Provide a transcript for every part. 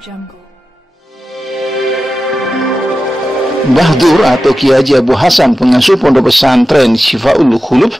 jungle. Mbah Dur atau Kiai Haji Abu Hasan pengasuh pondok pesantren Syifaul Khulub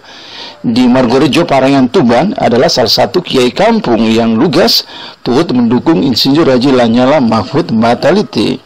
di Margorejo Parangan Tuban adalah salah satu kiai kampung yang lugas turut mendukung Insinyur Haji Lanyala Mahfud Mataliti.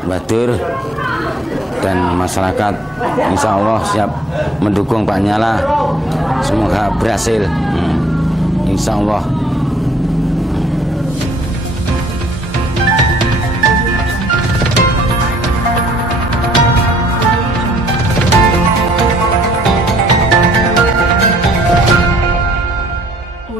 Mbah Dur dan masyarakat insya Allah siap mendukung Pak Nyala semoga berhasil hmm. insya Allah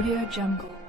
Audio Jungle.